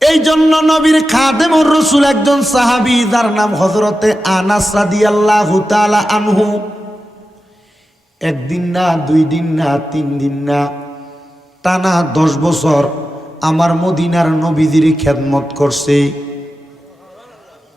এই জন্য নবীর খাদেম রসুল একজন সাহাবি, যার নাম হজরতে আনহু। একদিন না, দুই দিন না, তিন দিন না, টানা দশ বছর আমার মদিনার নবীজির খেদমত করছে।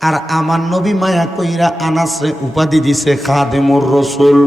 আর আমার নবী মায়া কইরা আনাসরে উপাধি দিছে খাদেমুর রসুল।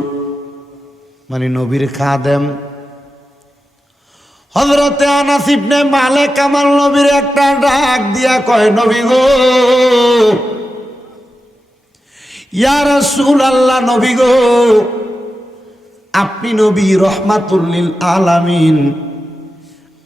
মানে নবীর খাদেম হজরতে আনাস ইবনে মালিক আমার নবীর একটা ডাক দিয়া কয়, নবী গো, ইয়া রাসূল আল্লাহ নবী গো, আপনি নবী রহমাতুল্লিল আলামিন।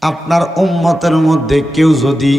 আপনার উম্মতের মধ্যে কেউ যদি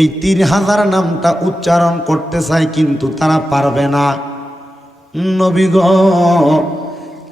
এই তিন হাজার নামটা উচ্চারণ করতে চায়, কিন্তু তারা পারবে না। নবী গো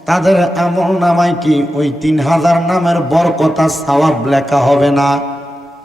তাদের আমল নামায় কি ওই তিন হাজার নামের বরকতা সওয়াব লেখা হবে না?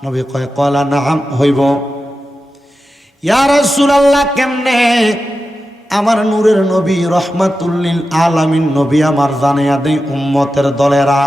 নবী কয়, কলা নাম হইব। ইয়া রাসূলুল্লাহ, কেমনে? আমার নূরের নবী রহমাতুল্লিল আলামিন নবী আমার জানিয়া দেই, উম্মতের দলেরা।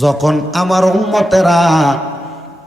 যখন আমার উম্মতেরা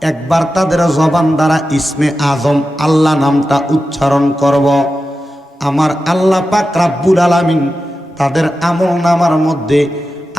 একবার তাদের জবান দ্বারা ইসমে আজম আল্লাহ নামটা উচ্চারণ করব, আমার আল্লাহ পাক রাব্বুল আলামিন তাদের আমল নামার মধ্যে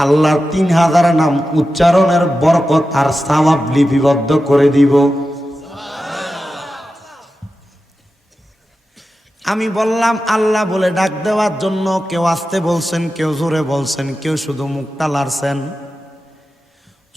আল্লাহর তিন হাজার নাম উচ্চারণের বরকত আর সাওয়াব লিপিবদ্ধ করে দিব। আমি বললাম, আল্লাহ বলে ডাক দেওয়ার জন্য কেউ আসতে বলছেন, কেউ জোরে বলছেন, কেউ শুধু মুখটা লাড়ছেন।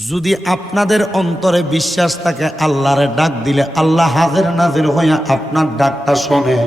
যদি আপনাদের অন্তরে বিশ্বাস থাকে, আল্লাহরে ডাক দিলে আল্লাহ হাজের নাজের হইয়া আপনার ডাকটা শোনে।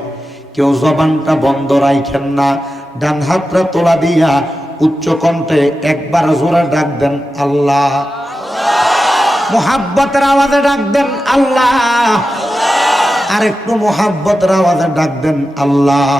কেউ জবানটা বন্ধ রাইখেন না ডান হাতটা তোলা দিয়া উচ্চ কণ্ঠে একবার জোরে ডাক দেন আল্লাহ। মোহাব্বতের আওয়াজে ডাক দেন আল্লাহ। আর একটু মোহাব্বতের আওয়াজে ডাক দেন আল্লাহ।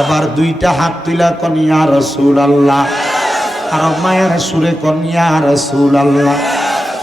এবার দুইটা হাত তুলা কনিয়া রসুল আল্লাহ আর মায়ের সুরে কনিয়া রসুল আল্লাহ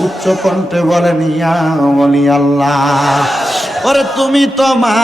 উচ্চ কণ্ঠে বলেন ইয়া বলি আল্লাহ ওরে তুমি তো মা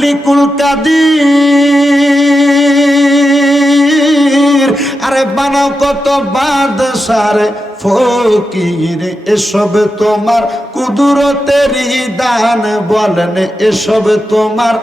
লিকুল কাদির। আরে বানাও কত বাদশারে ফকির, এসব তোমার কুদরতেরই দান বলেন, এসব তোমার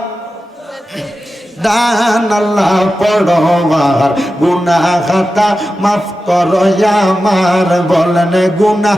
দান আল্লাহ পড়বার গুনা খাতা মাফ করো আমার বলেন গুনা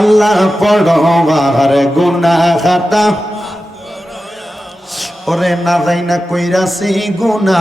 আল্লাহ পড়বার গুনা খাতা ওরে না যাই না কইরাছি গুনা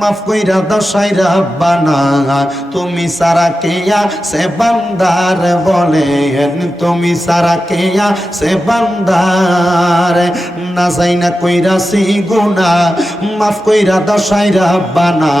মাফ কইরা দশাইরা বানা। তুমি সারা কেয়া সে বান্দার বলেন তুমি সারা কেয়া সে বান্দার। না যাই না কইরাছি গুনা মাফ কইরা দশাইরা বানা।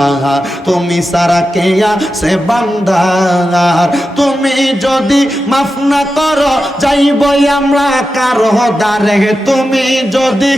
তুমি সারা কেয়া সে বান্দার। তুমি যদি মাফ না করো, যাইবই আমরা কারও দারে। তুমি যদি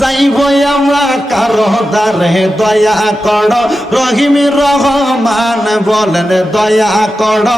যাইবই আমরা কারও দারে দয়া কর। রহিম রহমান বলেন দয়া কর।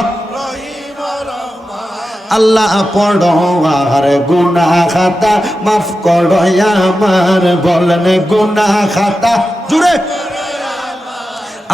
আল্লাহ পড়ো আর গুনা খাতা মাফ করো আমার বলেন গুনা খাতা জুড়ে।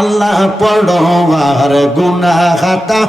আল্লাহ পড়ো আর গুনা খাতা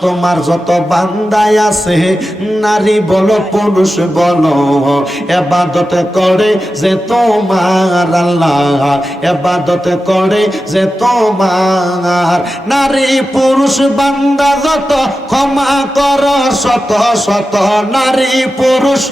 তোমার যত বান্দাই আছে, নারী বলো, পুরুষ বলো, এবাদত করে যে তোমার আল্লাহ, এবাদত করে যে তোমার। নারী, পুরুষ, বান্দা যত, ক্ষমা কর শত শত। নারী, পুরুষ,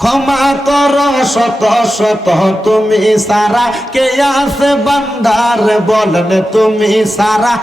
ক্ষমা কর শত শত। তুমি সারা কে আছে বান্দার বলেন, তুমি সারা।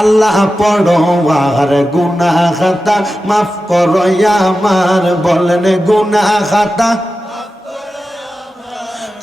আল্লাহ পড়ো আর গুনা খাতা, মাফ করো আমার, বলেন গুনা খাতা।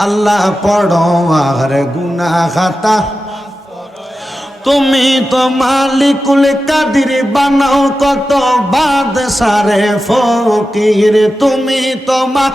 আল্লাহ পড়ো আর গুনা খাতা। তুমি তো মালিকুল কাদির, বানাও কত বাদশারে ফকির। তুমি তো মা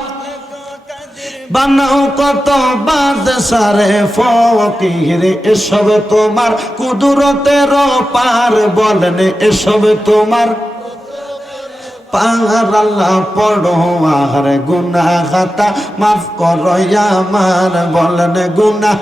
বানাও কত বাদশারে ফকির, এসব তোমার কুদরতের পার বলেন, এসব তোমার পার আল্লাহ পড়ো আর গুনা খাতা মাফ করো, আমার বলেন গুনা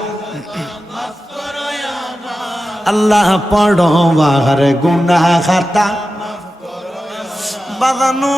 আল্লাহ পড়ো পড়বার গুনা খাতা বাগানো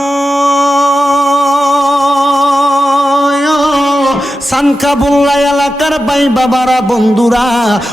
সানকাবুল্লা এলাকার ভাই বাবারা, বন্ধুরা,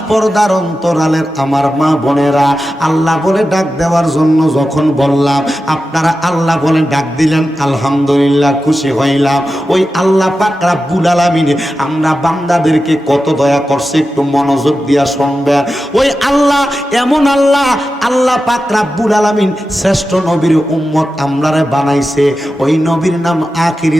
পর্দার অন্তরালের আমার মা বোনেরা, আল্লাহ বলে ডাক দেওয়ার জন্য যখন বললাম, আপনারা আল্লাহ বলে ডাক দিলেন, আলহামদুলিল্লাহ খুশি হইলাম। ওই আল্লাহ পাক রাব্বুল আলামিন, আমরা বান্দাদেরকে কত দয়া করছে, একটু মনোযোগ দিয়া শুনবেন। ওই আল্লাহ, এমন আল্লাহ আল্লাহ পাক রাব্বুল আলামিন শ্রেষ্ঠ নবীর উম্মত আমরারে বানাইছে। ওই নবীর নাম আখিরি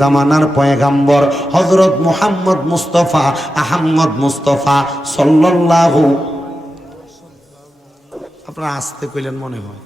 জামানার পয়গাম্বর, হযরত মুহাম্মদ মুস্তফা, আহম্মদ মুস্তফা সাল্লাল্লাহু আপনারা আসতে কইলেন মনে হয়।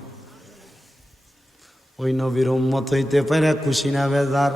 ওই নবীর উম্মত হইতে পারে খুশি না বেজার?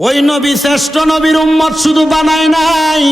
ওই নবী, শ্রেষ্ঠ নবীর উম্মত শুধু বানায় নাই।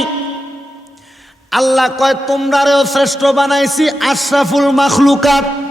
আল্লাহ কয় তোমরারেও শ্রেষ্ঠ বানাইছি আশরাফুল মাখলুকাত।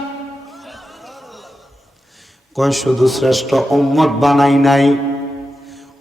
কয়, শুধু শ্রেষ্ঠ উম্মত বানাই নাই।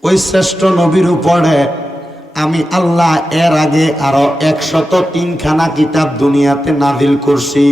ওই শ্রেষ্ঠ নবীর উপরে আমি আল্লাহ এর আগে আরও একশত তিনখানা কিতাব দুনিয়াতে নাজিল করছি।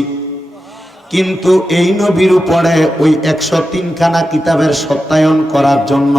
কিন্তু এই নবীর উপরে ওই একশো তিনখানা কিতাবের সত্যায়ন করার জন্য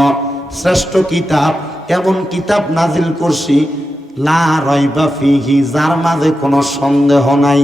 শ্রেষ্ঠ কিতাব, এমন কিতাব নাজিল করছি, লা রয়বা ফিহি, যার মাঝে কোনো সন্দেহ নাই।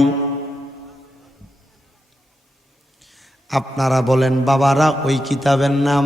আপনারা বলেন, বাবারা, ওই কিতাবের নাম?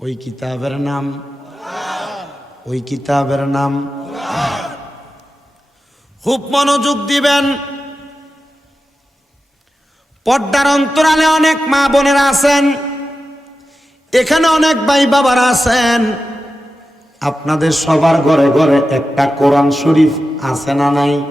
ওই কিতাবের নাম? ওই কিতাবের নাম? খুব মনোযোগ দিবেন। পর্দার অন্তরালে অনেক মা বোনেরা আছেন। এখানে অনেক ভাই বাবারা আছেন। আপনাদের সবার ঘরে ঘরে একটা কোরআন শরীফ আছে না নাই?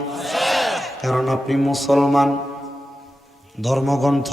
কারণ আপনি মুসলমান, ধর্মগ্রন্থ।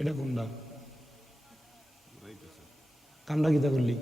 এটা কোনটা কামটা কিতা করলি?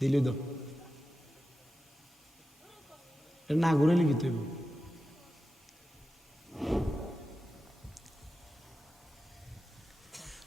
দিলি তো। না ঘুরে লিখি তুই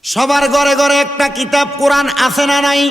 সবার ঘরে ঘরে একটা কিতাব, কোরআন আছে না নাই?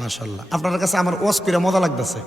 মাশাল্লাহ আপনার কাছে আমার ওস করে মজা লাগতেছে।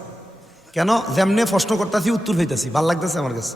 কেন যেমনে প্রশ্ন করতেছি, উত্তর হইতেছি। ভালো লাগতেছে আমার কাছে।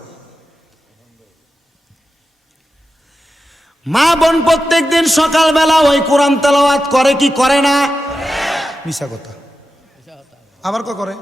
মা বোন প্রত্যেক দিন সকালবেলা ওই কোরআন তেলাওয়াত করে কি করে না? মিশা কথা। আবার ক করে?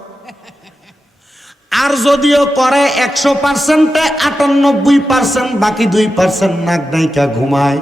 আর যদিও করে, একশো পার্সেন্টে আটানব্বই পার্সেন্ট, বাকি দুই পার্সেন্ট নাক নাইকা ঘুমায়।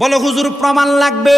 বলো, হুজুর, প্রমাণ লাগবে।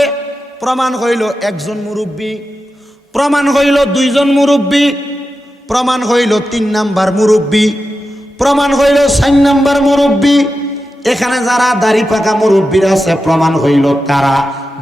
প্রমাণ হইল, একজন মুরব্বী প্রমাণ হইল দুইজন মুরব্বী, প্রমাণ হইল তিন নাম্বার মুরব্বী, প্রমাণ হইল চার নাম্বার মুরব্বী। এখানে যারা দাড়ি পাকা মুরব্বীরা আছে, প্রমাণ হইল তারা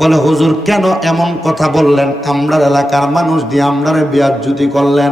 বলে, হুজুর, কেন এমন কথা বললেন? আমরার এলাকার মানুষ দিয়ে আমরা বিয়াজ্জুতি করলেন।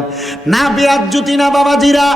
না বিয়াজ্জুতি না, বাবাজিরা।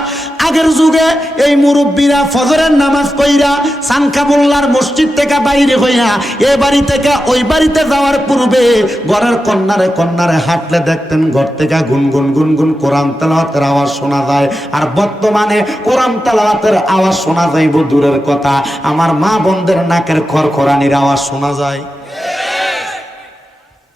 আগের যুগে এই মুরব্বীরা ফজরের নামাজ কইরা সানকাবুল্লার মসজিদ থেকে বাইরে হইয়া এ বাড়ি থেকে ওই বাড়িতে যাওয়ার পূর্বে ঘরের কন্যারে কন্যারে হাঁটলে দেখতেন ঘর থেকে গুনগুন গুনগুন কোরআন তেলাওয়াতের আওয়াজ শোনা যায়। আর বর্তমানে কোরআন তেলাওয়াতের আওয়াজ শোনা যাইব দূরের কথা। আমার মা বোনদের নাকের খড়খড়ানির আওয়াজ শোনা যায়।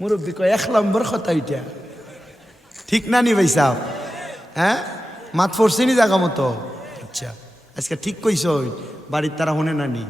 মুরব্বী কয়, এক নম্বর কথা এটা। ঠিক না নি ভাই সাহ হ্যাঁ? মাত ফরছি নি জাগা মতো? আচ্ছা আজকে ঠিক কইস বাড়ির তারা হনে না নি?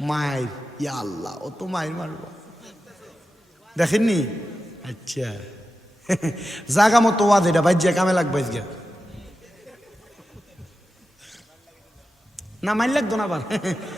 মায়ের, ইয়া আল্লাহ, ও তো মায়ের মারব। দেখেননি আচ্ছা। জাগা মতো ওয়াজ এটা বাইজিয়া কামে লাগবে আজকে। না, মাইল লাগতো না আবার।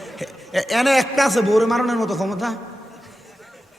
এনে একটা আছে, বউরে মারণের মতো ক্ষমতা।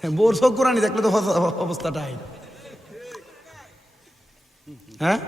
বোর চোখ কোরআনি দেখলে তো অব- অবস্থাটা হয় হ্যাঁ?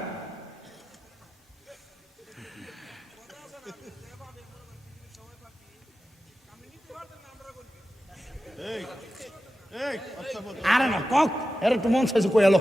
আরে না, কক। এর একটু মন চাইছে কই এলো?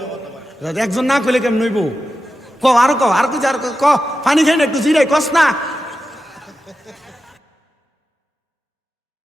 একজন না কইলে কেমন নইব ক, আরও ক, আর কিছু, আর ক। পানি খাই না, একটু জিরাই, কস না।